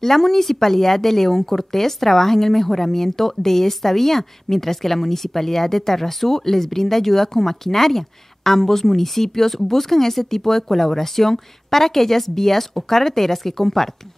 La Municipalidad de León Cortés trabaja en el mejoramiento de esta vía, mientras que la Municipalidad de Tarrazú les brinda ayuda con maquinaria. Ambos municipios buscan este tipo de colaboración para aquellas vías o carreteras que comparten.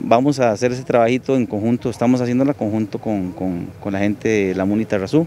Vamos a hacer ese trabajito en conjunto, estamos haciéndolo conjunto con, la gente de la Muni Tarrazú,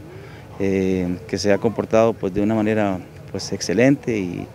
eh, que se ha comportado pues, de una manera pues, excelente y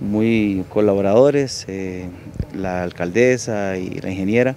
muy colaboradores, eh, la alcaldesa y la ingeniera.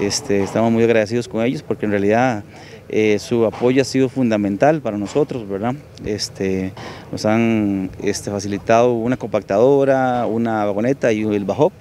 Este, estamos muy agradecidos con ellos porque en realidad eh, su apoyo ha sido fundamental para nosotros, ¿verdad? Este, nos han este, facilitado una compactadora, una vagoneta y el bajop.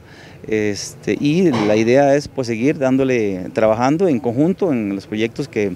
Este, y la idea es pues, seguir dándole, trabajando en conjunto en los proyectos que,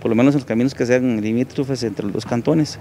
por lo menos en los caminos que sean limítrofes entre los dos cantones.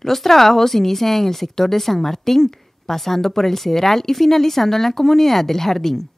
Los trabajos inician en el sector de San Martín, pasando por el Cedral y finalizando en la comunidad del Jardín.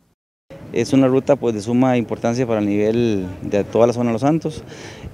Es una ruta pues, de suma importancia para el nivel de toda la zona de Los Santos.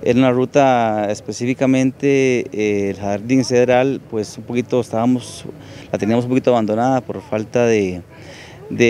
Es una ruta específicamente, eh, el Jardín Cedral, pues un poquito estábamos, la teníamos un poquito abandonada por falta de,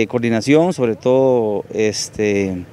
coordinación, sobre todo este,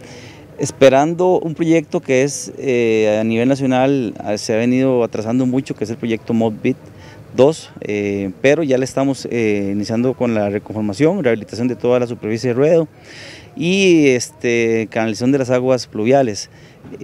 esperando un proyecto que es eh, a nivel nacional, se ha venido atrasando mucho, que es el proyecto ModBit, dos, eh, pero ya le estamos eh, iniciando con la reconformación, rehabilitación de toda la superficie de ruedo y este, canalización de las aguas pluviales.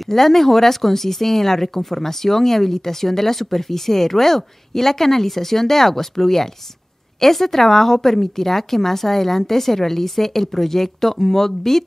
Las mejoras consisten en la reconformación y habilitación de la superficie de ruedo y la canalización de aguas pluviales. Este trabajo permitirá que más adelante se realice el proyecto ModBit,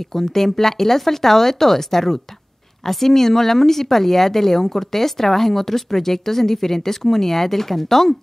que contempla el asfaltado de toda esta ruta. Asimismo, la Municipalidad de León Cortés trabaja en otros proyectos en diferentes comunidades del cantón,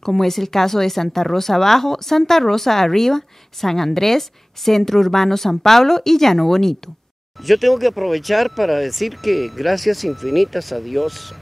como es el caso de Santa Rosa Abajo, Santa Rosa Arriba, San Andrés, Centro Urbano San Pablo y Llano Bonito. Yo tengo que aprovechar para decir que gracias infinitas a Dios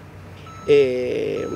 eh,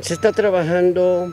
se está trabajando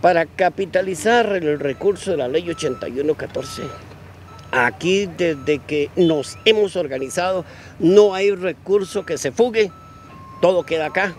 para capitalizar el recurso de la ley 8114 Aquí desde que nos hemos organizado no hay recurso que se fugue, todo queda acá.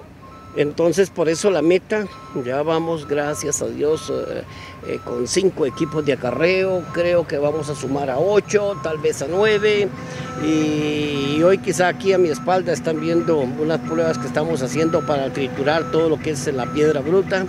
Entonces por eso la meta, ya vamos gracias a Dios eh, eh, con cinco equipos de acarreo, creo que vamos a sumar a ocho, tal vez a nueve. Y, hoy quizá aquí a mi espalda están viendo unas pruebas que estamos haciendo para triturar todo lo que es la piedra bruta.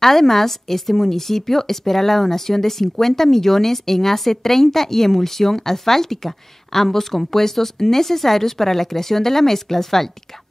Además, este municipio espera la donación de 50 millones en AC30 y emulsión asfáltica, ambos compuestos necesarios para la creación de la mezcla asfáltica.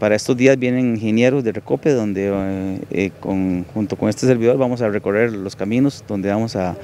Para estos días vienen ingenieros de Recope, donde eh, eh, junto con este servidor vamos a recorrer los caminos donde vamos a,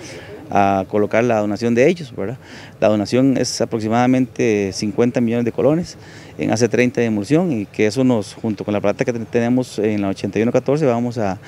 a colocar la donación de ellos. ¿verdad? La donación es aproximadamente 50 millones de colones en hace 30 de emulsión y que eso nos, junto con la plata que tenemos en la 8114, vamos a,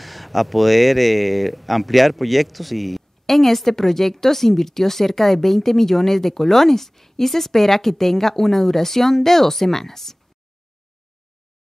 poder eh, ampliar proyectos y en este proyecto se invirtió cerca de 20 millones de colones y se espera que tenga una duración de dos semanas.